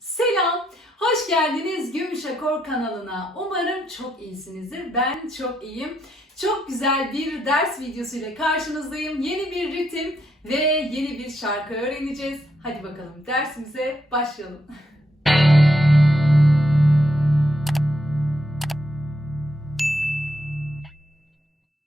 Selam, hoş geldiniz Gümüş Akor kanalına. Umarım çok iyisinizdir. Ben çok iyiyim. Çok güzel bir ders videosuyla karşınızdayım. Yeni bir ritim ve yeni bir şarkı öğreneceğiz. Hadi bakalım dersimize başlayalım.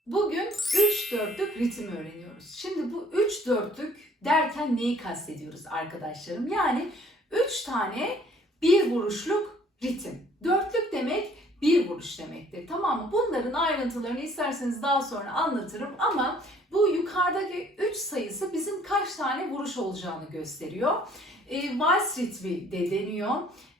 Bugün 3 dörtlük ritim öğreniyoruz. Şimdi bu 3 dörtlük derken neyi kastediyoruz arkadaşlarım? Yani 3 tane bir vuruşluk ritim. Dörtlük demek bir vuruş demektir. Tamam mı? Bunların ayrıntılarını isterseniz daha sonra anlatırım ama bu yukarıdaki 3 sayısı bizim kaç tane vuruş olacağını gösteriyor. E, vals ritmi de deniyor.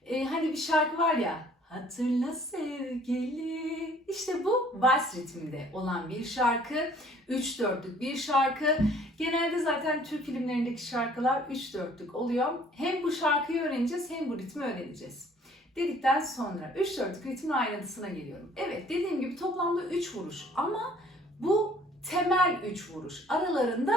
E, hani bir şarkı var ya Hatırla sevgili. İşte bu vals ritminde olan bir şarkı. 3 dörtlük bir şarkı. Genelde zaten Türk filmlerindeki şarkılar 3 dörtlük oluyor. Hem bu şarkıyı öğreneceğiz hem bu ritmi öğreneceğiz. Dedikten sonra 3 dörtlük ritmin ayrıntısına geliyorum. Evet dediğim gibi toplamda 3 vuruş ama bu temel 3 vuruş. Aralarında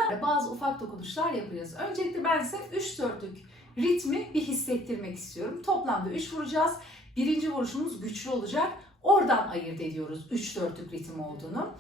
bazı ufak dokunuşlar yapacağız. Öncelikle ben size 3 dörtlük ritmi bir hissettirmek istiyorum. Toplamda 3 vuracağız. Birinci vuruşumuz güçlü olacak. Oradan ayırt ediyoruz 3 dörtlük ritim olduğunu.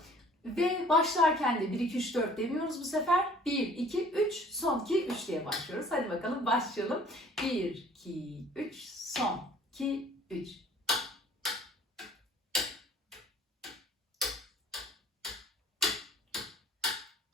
Ve başlarken de 1 2 3 4 demiyoruz bu sefer. 1 2 3 son 2 3 diye başlıyoruz. Hadi bakalım başlayalım. 1 2 3 son 2 3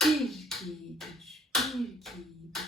1 2 3 1 2 3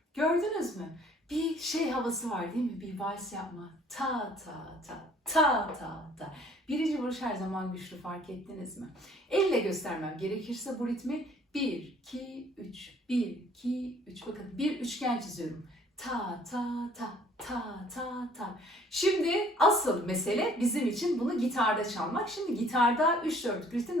Gördünüz mü? bir şey havası var değil mi? Bir vals yapma. Ta ta ta ta ta ta. Birinci vuruş her zaman güçlü fark ettiniz mi? Elle göstermem gerekirse bu ritmi 1, 2, 3, 1, 2, 3. Bakın bir üçgen çiziyorum. Ta ta ta ta ta ta. Şimdi asıl mesele bizim için bunu gitarda çalmak. Şimdi gitarda 3 4 ritim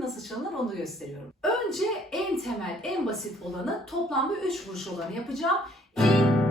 nasıl çalınır onu gösteriyorum. Önce en temel, en basit olanı toplamda 3 vuruş olanı yapacağım. İn,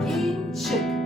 in, çık.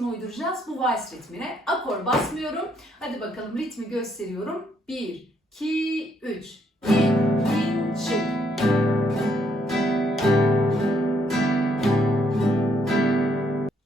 Ritme uyduracağız? Bu vals ritmine. Akor basmıyorum. Hadi bakalım ritmi gösteriyorum. 1, 2, 3. İn.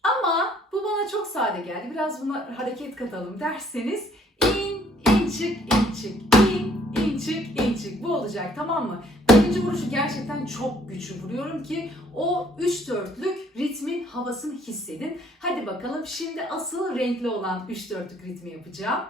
Ama bu bana çok sade geldi. Biraz buna hareket katalım derseniz in, in, çık, in, çık. İn, in, çık, in, çık. Bu olacak tamam mı? Birinci vuruşu gerçekten çok güçlü vuruyorum ki o 3 dörtlük ritmin havasını hissedin. Hadi bakalım şimdi asıl renkli olan 3 dörtlük ritmi yapacağım.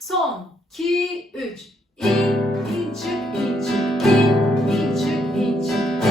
Son 2 3 İn, in, çık, in, çık. İn, in, çık, in, çık.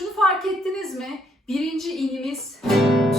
Şunu fark ettiniz mi? Birinci inimiz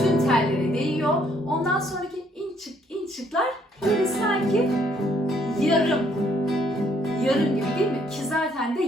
tüm tellere değiyor. Ondan sonraki in çık in çıklar böyle sanki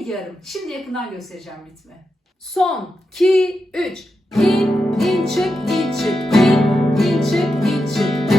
yarım. Şimdi yakından göstereceğim ritmi. Son 2 3 İn in çık in çık. İn in çık in çık.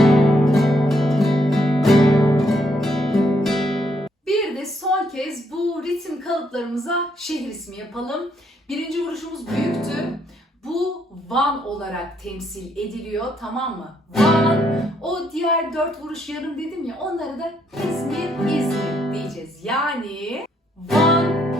Bir de son kez bu ritim kalıplarımıza şehir ismi yapalım. Birinci vuruşumuz büyüktü. Bu Van olarak temsil ediliyor tamam mı? Van. O diğer dört vuruş yarım dedim ya onları da İzmir, İzmir diyeceğiz. Yani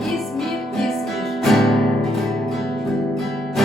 İzmir, İzmir.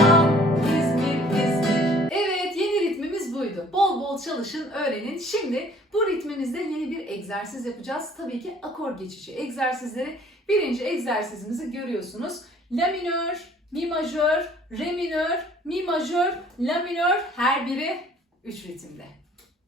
Van, İzmir, İzmir. Evet yeni ritmimiz buydu. Bol bol çalışın, öğrenin. Şimdi bu ritmimizde yeni bir egzersiz yapacağız. Tabii ki akor geçişi egzersizleri. Birinci egzersizimizi görüyorsunuz. La minör, mi majör, re minör, mi majör, la minör her biri 3 ritimde.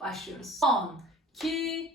Başlıyoruz. 10, 2,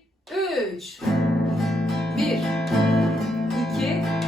3. 1, 2,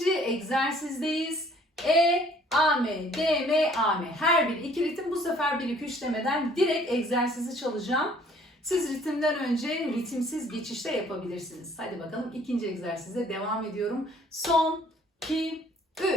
İkinci egzersizdeyiz. E, A, M, D, M, A, M. Her bir iki ritim bu sefer 1, 2, 3 demeden direkt egzersizi çalacağım. Siz ritimden önce ritimsiz geçişte yapabilirsiniz. Hadi bakalım ikinci egzersize devam ediyorum. Son 2,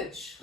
3.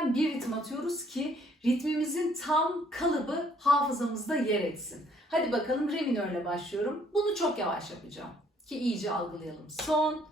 birinden bir ritim atıyoruz ki ritmimizin tam kalıbı hafızamızda yer etsin. Hadi bakalım re minörle başlıyorum. Bunu çok yavaş yapacağım ki iyice algılayalım. Son,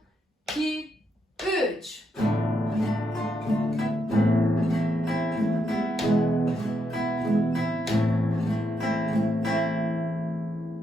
2, 3.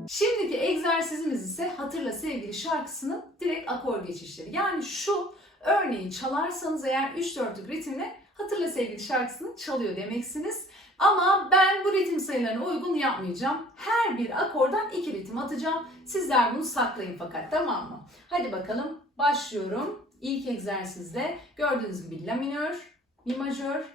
Şimdiki egzersizimiz ise hatırla sevgili şarkısının direkt akor geçişleri. Yani şu örneği çalarsanız eğer 3-4'lük ritimle hatırla sevgili şarkısını çalıyor demeksiniz. Ama ben bu ritim sayılarına uygun yapmayacağım. Her bir akordan iki ritim atacağım. Sizler bunu saklayın fakat tamam mı? Hadi bakalım başlıyorum. İlk egzersizde gördüğünüz gibi la minör, mi majör,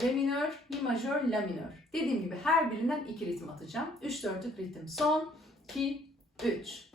re minör, mi majör, la minör. Dediğim gibi her birinden iki ritim atacağım. 3-4'lük ritim. Son, 2, 3.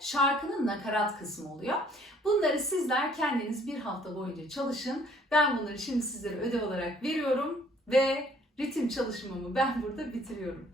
şarkının nakarat kısmı oluyor. Bunları sizler kendiniz bir hafta boyunca çalışın. Ben bunları şimdi sizlere ödev olarak veriyorum ve ritim çalışmamı ben burada bitiriyorum.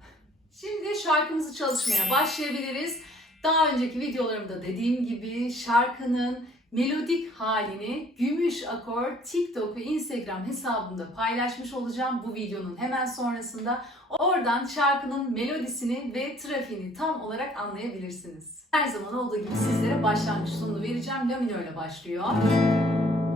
Şimdi şarkımızı çalışmaya başlayabiliriz. Daha önceki videolarımda dediğim gibi şarkının melodik halini Gümüş Akor TikTok ve Instagram hesabımda paylaşmış olacağım bu videonun hemen sonrasında. Oradan şarkının melodisini ve trafiğini tam olarak anlayabilirsiniz. Her zaman olduğu gibi sizlere başlangıç tonunu vereceğim. La minörle başlıyor.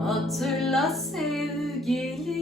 Hatırla sevgili.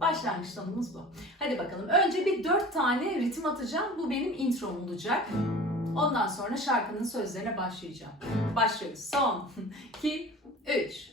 Başlangıç tonumuz bu. Hadi bakalım. Önce bir dört tane ritim atacağım. Bu benim introm olacak. Ondan sonra şarkının sözlerine başlayacağım. Başlıyoruz. Son, 2, 3.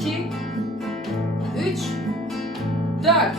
2, 3, 4.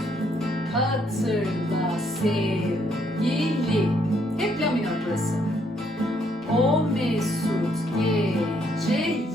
Hatırla sevgili. Hep la minör burası. O mesut geceyi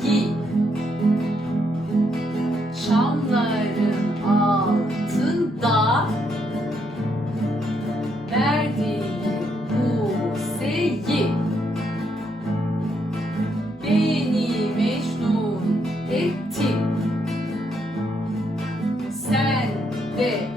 네.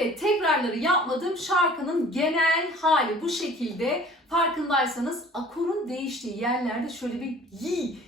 Evet tekrarları yapmadım. Şarkının genel hali bu şekilde. Farkındaysanız akorun değiştiği yerlerde şöyle bir yi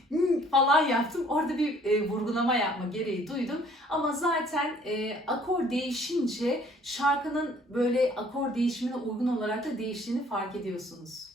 falan yaptım. Orada bir e, vurgulama yapma gereği duydum. Ama zaten e, akor değişince şarkının böyle akor değişimine uygun olarak da değiştiğini fark ediyorsunuz.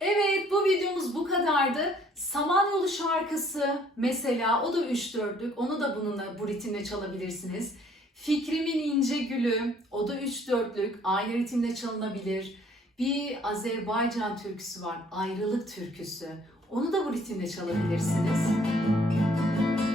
Evet bu videomuz bu kadardı. Samanyolu şarkısı mesela o da 3-4'lük. Onu da bununla bu ritimle çalabilirsiniz. Fikrimin ince gülü o da 3-4'lük. Aynı ritimle çalınabilir. Bir Azerbaycan türküsü var. Ayrılık türküsü. Onu da bu ritimle çalabilirsiniz.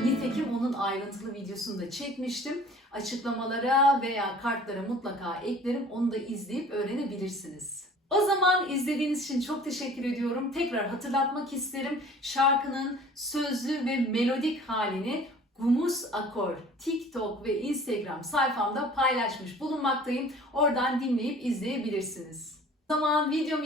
Nitekim onun ayrıntılı videosunu da çekmiştim. Açıklamalara veya kartlara mutlaka eklerim. Onu da izleyip öğrenebilirsiniz. O zaman izlediğiniz için çok teşekkür ediyorum. Tekrar hatırlatmak isterim. Şarkının sözlü ve melodik halini Gumus Akor TikTok ve Instagram sayfamda paylaşmış bulunmaktayım. Oradan dinleyip izleyebilirsiniz. O zaman videomu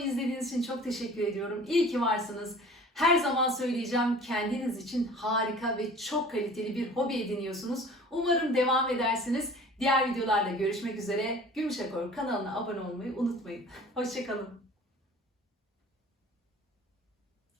izlediğiniz için çok teşekkür ediyorum. İyi ki varsınız. Her zaman söyleyeceğim kendiniz için harika ve çok kaliteli bir hobi ediniyorsunuz. Umarım devam edersiniz. Diğer videolarda görüşmek üzere. Gümüş Akor kanalına abone olmayı unutmayın. Hoşçakalın.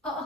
Aa,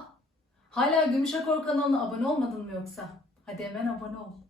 hala Gümüş Akor kanalına abone olmadın mı yoksa? Hadi hemen abone ol.